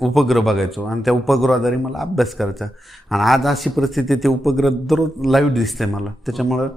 उपग्रह बघायचो. आणि त्या उपग्रहाद्वारे मला अभ्यास करायचा. आणि आज अशी परिस्थिती ते उपग्रह दररोज लाईव्ह दिसते मला. त्याच्यामुळं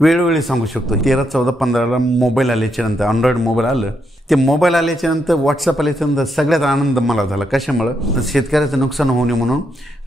वेळोवेळी सांगू शकतो. तेरा चौदा पंधराला मोबाईल आल्याच्यानंतर अँड्रॉइड मोबाईल आलं. ते मोबाईल आल्याच्यानंतर व्हॉट्सअप आल्याच्यानंतर सगळ्यात आनंद मला झाला. कशामुळं? शेतकऱ्याचं नुकसान होऊ नये म्हणून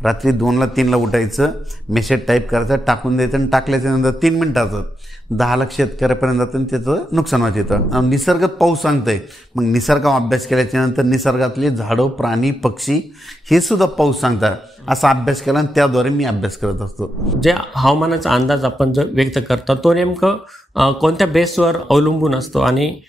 रात्री दोनला तीनला उठायचं मेसेज टाईप करायचं टाकून द्यायचं आणि टाकल्याच्या नंतर तीन मिनिटाचं. दहा लाख शेतकऱ्यापर्यंत जातं आणि त्याचं नुकसान व्हायचं येतं निसर्गात पाऊस सांगतंय. मग निसर्गावर अभ्यास केल्याच्यानंतर निसर्गातले झाडं प्राणी पक्षी हे सुद्धा पाऊस सांगतात. असा अभ्यास केला आणि त्याद्वारे मी अभ्यास करत असतो. जे हवामानाचा अंदाज आपण जर व्यक्त करतो तो नेमकं कोणत्या बेसवर अवलंबून असतो आणि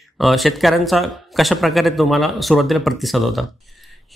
शेतकऱ्यांचा कशा प्रकारे तुम्हाला सुरुवातीला प्रतिसाद होता?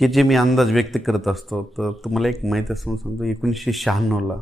हे जे मी अंदाज व्यक्त करत असतो तर तुम्हाला एक माहीत असून सांगतो एकोणीसशे शहाण्णवला.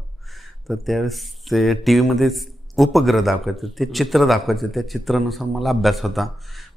तर त्यावेळेस ते टी व्हीमध्येच उपग्रह दाखवायचं ते चित्र दाखवायचं. त्या चित्रानुसार मला अभ्यास होता.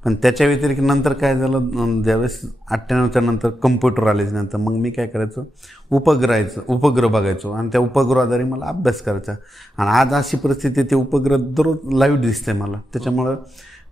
पण त्याच्या व्यतिरिक्त नंतर काय झालं? ज्यावेळेस अठ्ठ्याण्णवच्या नंतर कम्प्युटर आल्याच्यानंतर मग मी काय करायचो? उपग्रहायचं उपग्रह बघायचो. आणि त्या उपग्रहाद्वारे मला अभ्यास करायचा. आणि आज अशी परिस्थिती ते उपग्रह दररोज लाईव्ह दिसते मला. त्याच्यामुळं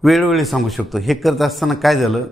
वेळोवेळी सांगू शकतो. हे करत असताना काय झालं?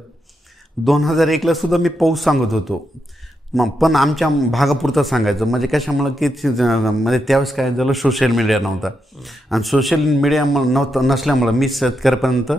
दोन हजार एकला सुद्धा मी पाऊस सांगत होतो. मग पण आमच्या भागापुरतं सांगायचं म्हणजे कशामुळं की म्हणजे त्यावेळेस काय झालं सोशल मीडिया नव्हता. आणि सोशल मीडिया नव्हतं नसल्यामुळं मी शेतकऱ्यापर्यंत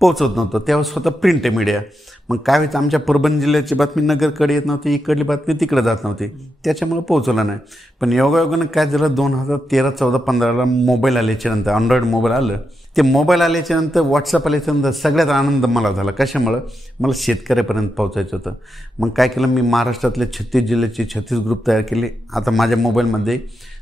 पोहोचत नव्हतं. त्यावेळेस होतं प्रिंट मीडिया मग काय व्हायचं आमच्या परभणी जिल्ह्याची बातमी नगरकडे येत नव्हती इकडली बातमी तिकडे जात नव्हती. त्याच्यामुळं पोहोचलं नाही. पण योगायोगानं काय झालं दोन हजार तेरा चौदा पंधराला मोबाईल आल्याच्यानंतर अँड्रॉइड मोबाईल आलं. ते मोबाईल आल्याच्यानंतर व्हॉट्सअप आल्याच्यानंतर सगळ्यात आनंद मला झाला. कशामुळं? मला शेतकऱ्यापर्यंत पोहोचायचं होतं. मग काय केलं मी महाराष्ट्रातले छत्तीस जिल्ह्याचे छत्तीस ग्रुप तयार केले. आता माझ्या मोबाईलमध्ये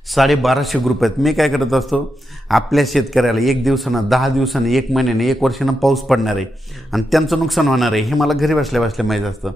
साडेबाराशे ग्रुप आहेत. मी काय करत असतो आपल्या शेतकऱ्याला एक दिवसानं दहा दिवसानं एक महिन्याने एक वर्षानं पाऊस पडणार आहे आणि त्यांचं नुकसान होणार आहे हे मला घरी बसल्या बसल्या माहीत असतं.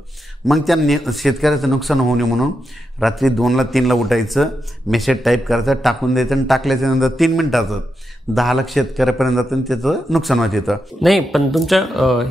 मग त्या ने शेतकऱ्याचं नुकसान होऊ नये म्हणून रात्री दोनला तीनला उठायचं मेसेज टाईप करायचं टाकून द्यायचं आणि टाकल्याच्या नंतर तीन मिनिटाचं. दहा लाख शेतकऱ्यापर्यंत जातं आणि त्याचं नुकसान व्हायचं येतं नाही पण तुमच्या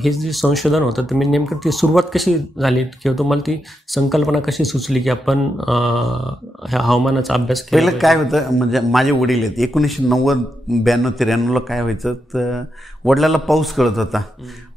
हे जे संशोधन होतं तुम्ही नेमकं ती सुरुवात कशी झाली? किंवा तुम्हाला ती संकल्पना कशी सुचली की आपण ह्या हवामानाचा अभ्यास केला पहिलं काय होतं म्हणजे माझे वडील आहेत एकोणीसशे नव्वद ब्याण्णव त्र्याण्णवला काय व्हायचं तर वडिलाला पाऊस कळत होता.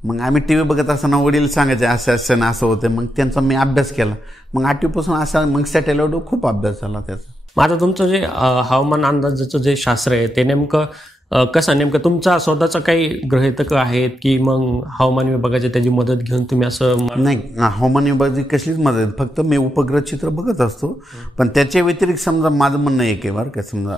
मग आम्ही टी व्ही बघत असताना वडील सांगायचे असं असं ना असं होतं. मग त्यांचा मी अभ्यास केला. मग आठवीपासून असा मग सॅटेलाईट खूप अभ्यास झाला त्याचा. मग आता तुमचं जे हवामान अंदाजाचं जे शास्त्र आहे ते नेमकं कसा नेमकं तुमचा स्वतःचा काही गृहितक आहेत की मग हवामान विभागाची त्याची मदत घेऊन तुम्ही असं नाही हवामान विभागाची कसलीच मदत फक्त मी उपग्रह चित्र बघत असतो. पण त्याच्या व्यतिरिक्त समजा माझं म्हणणं एक आहे बरं का समजा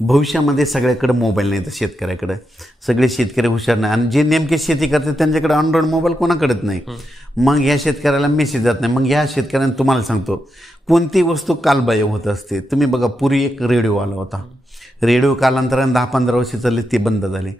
भविष्यामध्ये सगळ्याकडे मोबाईल नाही तर शेतकऱ्याकडे. सगळे शेतकरी हुशार नाही. आणि जे नेमके शेती करतात त्यांच्याकडे अँड्रॉइड मोबाईल कोणाकडेच नाही. मग ह्या शेतकऱ्याला मेसेज जात नाही. मग ह्या शेतकऱ्याने तुम्हाला सांगतो कोणती वस्तू कालबाह्य होत असते? तुम्ही बघा पूर्वी एक रेडिओ आला होता. रेडिओ कालांतराने दहा पंधरा वर्ष चालले ते बंद झाले.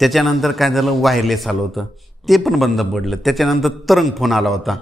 त्याच्यानंतर काय झालं? वायरलेस आलं होतं. ते पण बंद पडलं. त्याच्यानंतर तरंग फोन आला होता.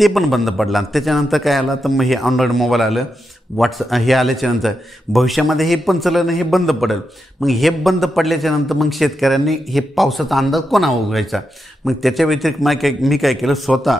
ते पण बंद पडलं. आणि त्याच्यानंतर काय आलं? तर मग हे अँड्रॉइड मोबाईल आलं. व्हॉट्सअप हे आल्याच्यानंतर भविष्यामध्ये हे पण चाललं हे बंद पडेल. मग हे बंद पडल्याच्यानंतर मग शेतकऱ्यांनी हे पावसाचा अंदाज कोणा उघडायचा? मग त्याच्या व्यतिरिक्त मी काय मी काय केलं? स्वतः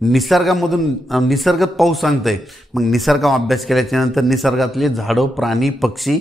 निसर्गामधून निसर्गात पाऊस आहे मग निसर्गावर अभ्यास केल्याच्यानंतर निसर्गातले झाडं प्राणी पक्षी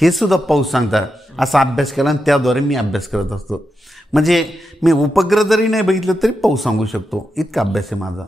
हे सुद्धा पाऊस सांगतात. असा अभ्यास केला आणि त्याद्वारे मी अभ्यास करत असतो. म्हणजे मी उपग्रह जरी नाही बघितलं तरी पाऊस सांगू शकतो. इतका अभ्यास आहे माझा.